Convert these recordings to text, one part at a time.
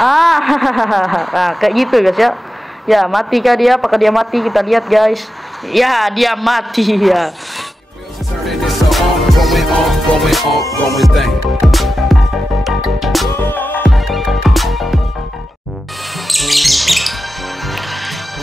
ah nah, kayak gitu guys ya ya mati kah dia apakah dia mati kita lihat guys ya dia mati ya.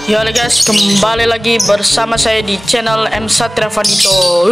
Ya guys, kembali lagi bersama saya di channel M Satria Vanito.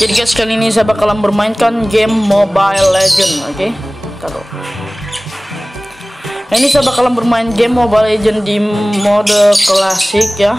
Jadi guys, kali ini saya bakalan bermainkan game Mobile Legend, oke? Taruh. Nah, ini saya bakalan bermain game Mobile Legend di mode klasik ya.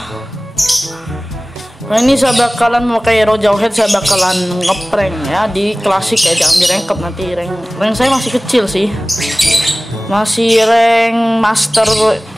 Nah ini saya bakalan memakai hero jauhead saya bakalan ngeprank ya di klasik ya jangan di rank nanti rank rank saya masih kecil sih. Masih rank master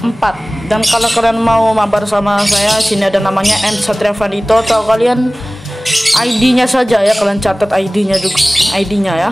4 dan kalau kalian mau mabar sama saya sini ada namanya M Satria Vanito atau kalian ID-nya saja ya kalian catat ID-nya juga ID-nya ya.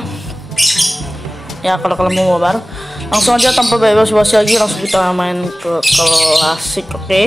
Ya kalau kalian mau mabar langsung aja tanpa bebas basi lagi langsung kita main ke klasik oke okay?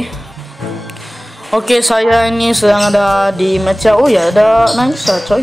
Oke, saya ini sedang ada di match Oh ya, ada Nangsa, coy.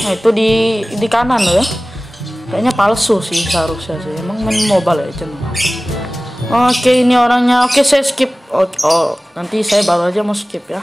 Nah, itu di di kanan loh ya. Kayaknya palsu sih seharusnya sih. Emang main mobile aja. Oke, ini orangnya. Oke, saya skip. Oh, oh, nanti saya baru aja mau skip ya.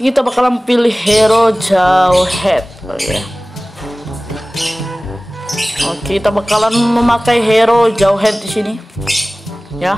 Kita bakalan pilih hero jauh head loh ya. Oke, kita bakalan memakai hero jauh head di sini. Ya.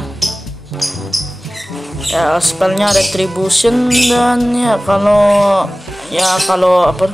Ya spellnya retribution dan ya kalau ya kalau apa?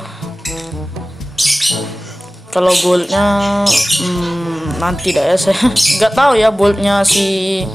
Kalau buildnya hmm, nanti dah ya saya nggak tahu ya buildnya si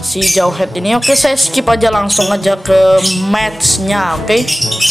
si jauh head ini. Oke saya skip aja langsung aja ke matchnya oke?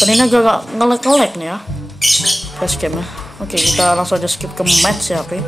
Ini agak ngelek ngelek nih ya face oke kita langsung aja skip ke match ya oke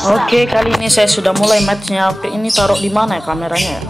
Oke, kali ini saya sudah mulai matchnya. Oke, ini taruh di mana ya kameranya ya?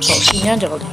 Taruh sini aja kali.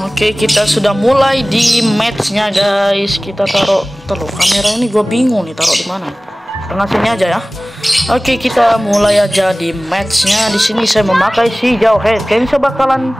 Oke, kita sudah mulai di matchnya guys. Kita taruh taruh kamera ini gue bingung nih taruh di mana. Tengah sini aja ya. Oke, kita mulai aja di matchnya. Di sini saya memakai si jauh head. Kayaknya saya bakalan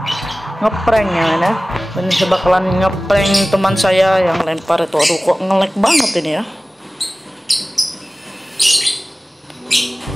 ngeprank ya, ya. Ini saya bakalan ngeprank teman saya yang lempar itu. Aduh, kok ngelek banget ini ya.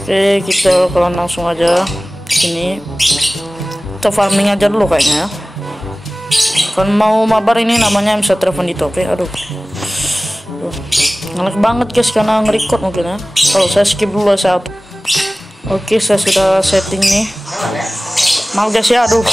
Oke, kita kalau langsung aja sini. Kita farming aja dulu kayaknya ya. Kan mau mabar ini namanya bisa telepon itu, oke? Aduh. Ngelek banget guys karena nge-record mungkin ya. Kalau saya skip dulu saat. Oke, saya sudah setting nih. Maaf guys ya, aduh.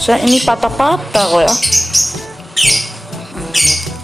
Saya ini patah-patah kok ya.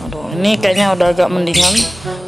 Aduh, ini kayaknya udah agak mendingan.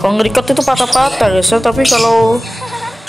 Kalau nge-record itu patah-patah guys ya, tapi kalau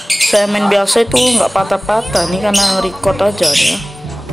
saya main biasa itu nggak patah-patah. Nih karena record aja ya.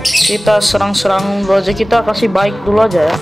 Kita serang-serang aja kita kasih baik dulu aja ya.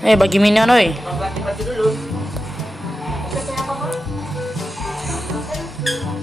Eh bagi minion oi.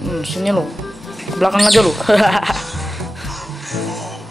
Hmm, sini lo belakang aja lo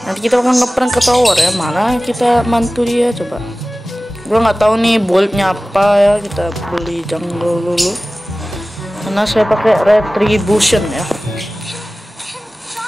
nanti kita akan ngeprank ke tower ya. Mana kita mantu dia coba. Gua nggak tahu nih boltnya apa ya. Kita beli jungle dulu. Karena saya pakai retribution ya.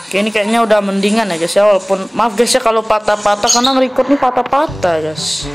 Oke ini kayaknya udah mendingan ya guys ya. Walaupun maaf guys ya kalau patah-patah karena record nih patah-patah guys.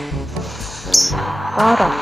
Parah.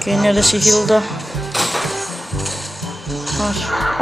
Oke ini ada si Hilda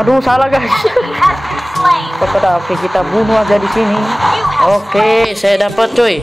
Aduh salah guys. Oke kita bunuh aja di sini. Oke saya dapat cuy.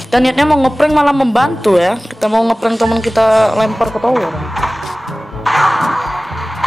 Kita niatnya mau ngeprank malah membantu ya. Kita mau ngeprank teman kita lempar ke tower.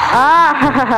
Ah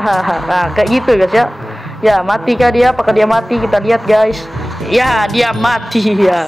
nah kayak gitu guys ya. Ya mati kah dia? Apakah dia mati? Kita lihat guys. Ya dia mati ya.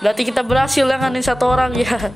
Berarti kita berhasil ya nganin satu orang ya.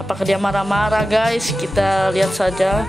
Apakah dia marah-marah guys? Kita lihat saja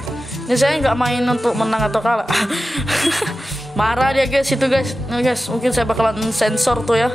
ini saya nggak main untuk menang atau kalah. Marah dia guys itu guys. Nah guys mungkin saya bakalan sensor tuh ya.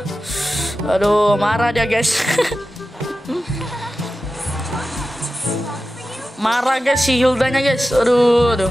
Aduh marah dia guys. Marah guys si Hildanya guys. Aduh aduh.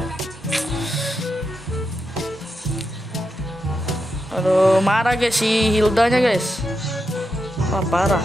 Aduh, marah guys si Hildanya guys. Wah, parah.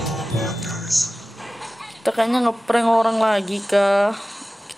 Kita kayaknya ngeprank orang lagi ke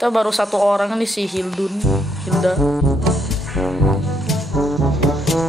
kita baru satu orang nih si Hildun, Hilda.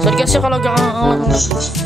Sorry guys ya kalau jangan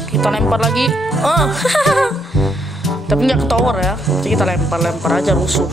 kita lempar lagi. Oh. tapi nggak ke tower ya jadi kita lempar-lempar aja rusuh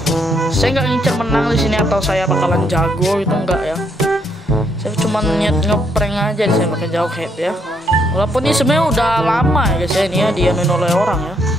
saya nggak ngincer menang di sini atau saya bakalan jago itu enggak ya saya cuma niat ngeprank aja saya pakai jauh head ya walaupun ini sebenarnya udah lama ya guys ya ini ya dianuin oleh orang ya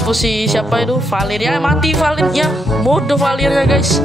mampus sih siapa itu? Valir. Ya mati Valirnya bodoh Valirnya guys.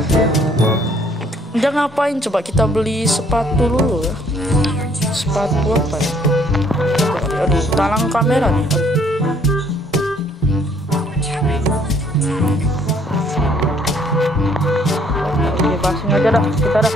Udah ngapain? Coba kita beli sepatu dulu ya. Sepatu apa ya? Aduh talang kamera nih. Oke, aja dah kita dah.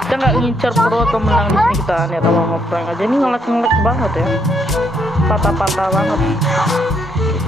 Kita nggak ngincar pro atau menang di sini kita niat sama ngeprank aja. Ini ngelek ngelek banget ya. Patah-patah banget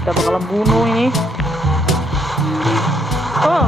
kita bakalan bunuh ini. Oh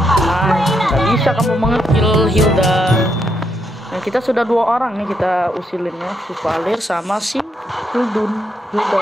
nggak bisa kamu mengekil Hilda. Nah kita sudah dua orang nih kita usilin ya. Si Valir sama si Hildun. Hilda.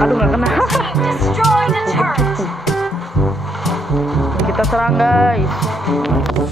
Aduh nggak kena. Kita serang guys.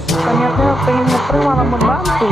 Ternyata pengen ngeprank malah membantu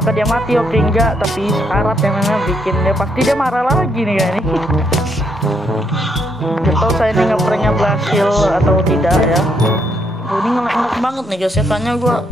apakah dia mati oke enggak tapi syarat yang memang bikin dia pasti dia marah lagi nih kayak ini Gak tau saya ini ngepranknya berhasil atau tidak ya. Ini ngelek-ngelek banget nih guys ya. Tanya gua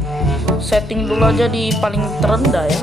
setting dulu aja di paling terendah ya.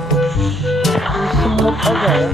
Di aja ya.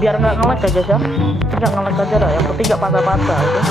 Biar nggak ngelek aja ya. Nggak ngelek aja dah yang penting nggak patah-patah ya.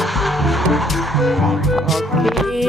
oke.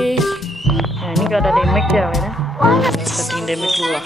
Nah ini nggak ada damage ya mainnya damage dulu lah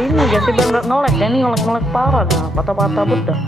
ini biar nggak ngelek ya ini ngelek-ngelek parah nah patah-patah bedah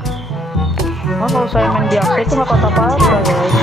Nah, kalau saya main biasa itu nggak patah-patah guys.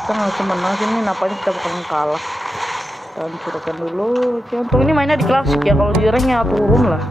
Kita nggak cuma aja nih napanya kita bakalan kalah. Kita hancurkan dulu. Oke untuk ini mainnya di klasik ya kalau di ranknya turun lah.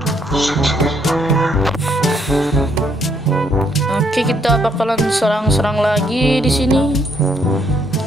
Oke kita bakalan serang-serang lagi di sini.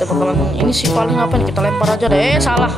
Kita bakalan ini sih paling apa nih kita lempar aja deh. Eh salah.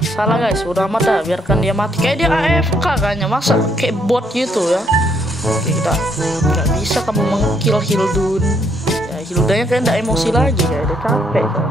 Salah guys, udah amat dah biarkan dia mati. Kayak dia AFK kayaknya masa kayak bot gitu ya. Oke kita nggak bisa kamu mengkill Hildun. Ya Hildanya kayak nggak emosi lagi kayak udah capek. kan.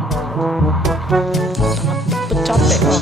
Sangat cepet capek. Oh.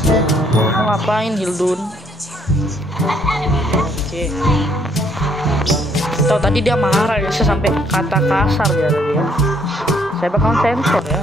Mau ngapain Hildun? Oke. Tahu tadi dia marah ya, sampai kata kasar ya tadi ya. Saya bakalan sensor ya.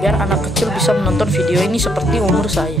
Biar anak kecil bisa menonton video ini seperti umur saya.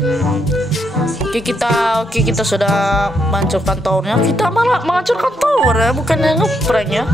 Oke kita oke kita sudah menghancurkan towernya. Kita malah menghancurkan tower ya, bukannya ngeprank ya.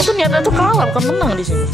Tuh niatnya tuh kalah bukan menang di sini.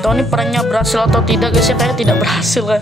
Tahu ini pranknya berhasil atau tidak guys ya kayaknya tidak berhasil kan.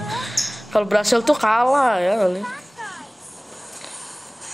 Kalau berhasil tuh kalah ya kali.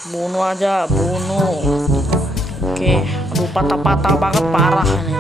Bunuh aja, bunuh. Oke, aduh patah-patah banget parah ini.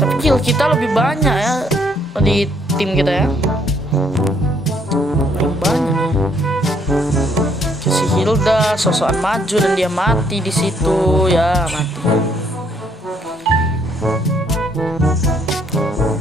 Tapi kill kita lebih banyak ya di tim kita ya. Paling banyak nih. Si Hilda sosokan maju dan dia mati di situ ya mati.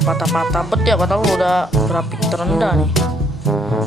Patah-patah bet ya, padahal udah grafik terendah nih.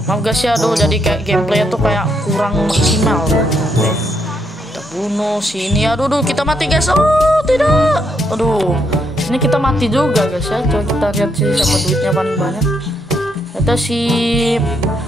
Maaf guys ya, aduh jadi kayak gameplaynya tuh kayak kurang maksimal. Bunuh sini, aduh, aduh kita mati guys. Oh tidak, aduh. Ini kita mati juga guys ya. Coba kita lihat sih siapa duitnya paling banyak. Itu si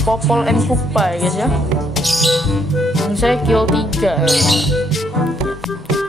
Popol and ya guys ya. Ini saya kill 3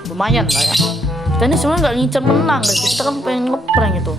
Lumayan lah ya. Kita ini sebenarnya nggak ngincer menang guys. Kita kan pengen ngeprank itu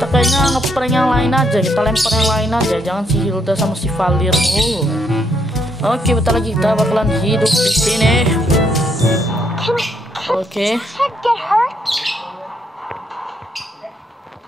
kita kayaknya ngeprank yang lain aja kita lempar yang lain aja jangan si Hilda sama si Valir mulu oke bentar lagi kita bakalan hidup di sini oke. Hurt?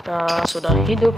kita sudah hidup.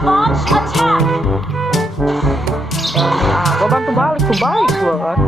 Nah gua bantu balik tuh baik gua kan.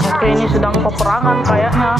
Oke ini sedang peperangan kayaknya.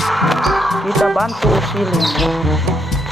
Kita bantu sini.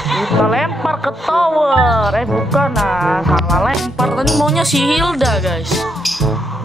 Kita lempar ke tower. Eh bukan nah salah lempar. Tadi maunya si Hilda guys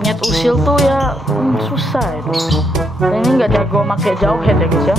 nyet usil tuh ya hmm, susah itu Dan ini nggak jago pakai jauh head ya guys ya.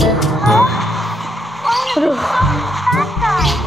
Aduh.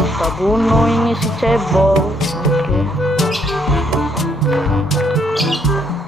Kita bunuh ini si cebol. Oke.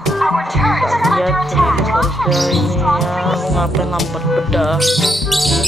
Our turret ya cerita kerja ini ya ngapain lambat bedah.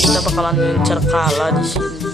Kita bakalan ngincer kalah di sini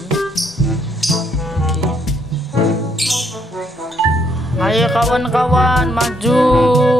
ayo kawan-kawan maju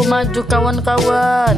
maju kawan-kawan.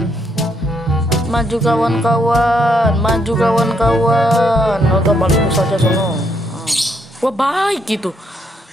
Maju kawan-kawan maju kawan-kawan. Nonton balik saja sono. Ah. wah baik itu.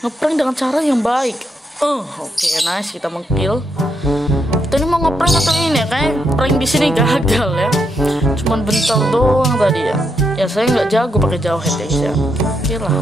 Ngeprank dengan cara yang baik. Uh, oke nice kita mengkill. Ini mau ngeprank atau ini ya? Kayak prank di sini gagal ya. Cuman bentar doang tadi ya. Ya saya nggak jago pakai jauh head ya. Oke lah.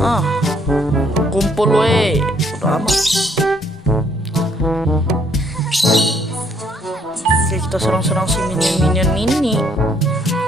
Ah kumpul we udah amat. Oke kita serang-serang si minion-minion ini.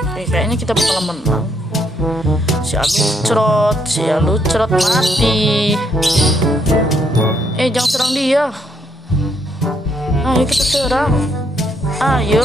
Oke kayaknya kita bakalan menang. Si Alucrot Si Alucrot mati. Eh jangan serang dia. Ayo kita serang. Ayo.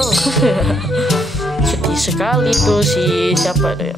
Sedih sekali tuh si siapa itu ya?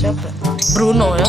Siapa? Bruno ya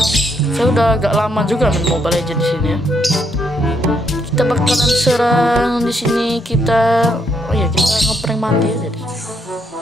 Saya udah agak lama juga main Mobile Legends di sini ya. Kita bakalan serang di sini kita oh ya kita ngeprank mati aja deh.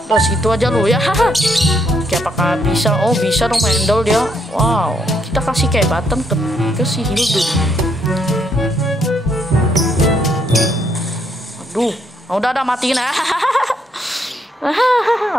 Udah segitu aja lu ya Oke, apakah bisa? Oh bisa dong mendol dia. Wow kita kasih kayak button ke ke si Hildur. Aduh oh, udah ada matiin ah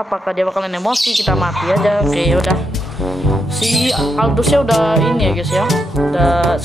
apakah dia bakalan emosi? Kita mati aja. Oke udah si Aldusnya udah ini ya guys ya udah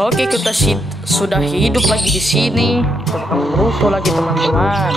Oke kita si sudah hidup lagi di sini. Kita berusuh lagi teman-teman.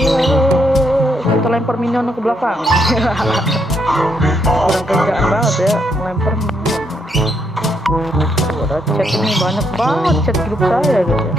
Ayo, kita lempar minion ke belakang. Kurang kerjaan banget ya, lempar minion. Ada chat ini banyak banget chat grup saya guys ya.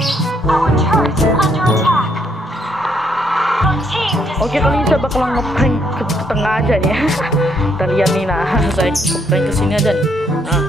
Oke kali ini saya bakalan ngeprank ke, tengah aja nih. Kita lihat nih nah saya ngeprank ke sini aja nih. Nah,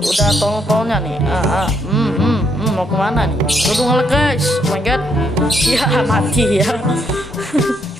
udah tol-tolnya nih. Ah, ah. Hmm, hmm, hmm, mau ke mana nih? Duduk ngelek guys. Oh my god. Ya mati ya.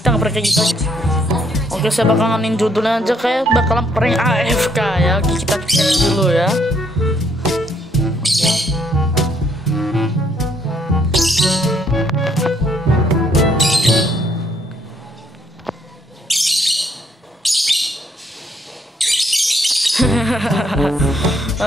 Kita ngeprank kayak gitu. Oke saya bakalan judulnya aja kayak bakalan prank AFK ya. Oke, kita cek dulu ya.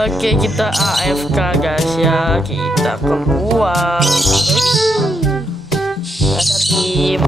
Oke kita AFK guys ya. Kita keluar. Ada tim.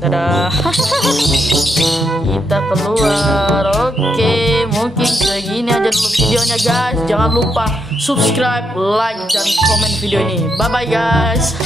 Dadah. Kita keluar. Oke mungkin segini aja dulu videonya guys. Jangan lupa subscribe like dan komen video ini. Bye bye guys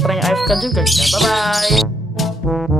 prank AFK juga kita. Bye bye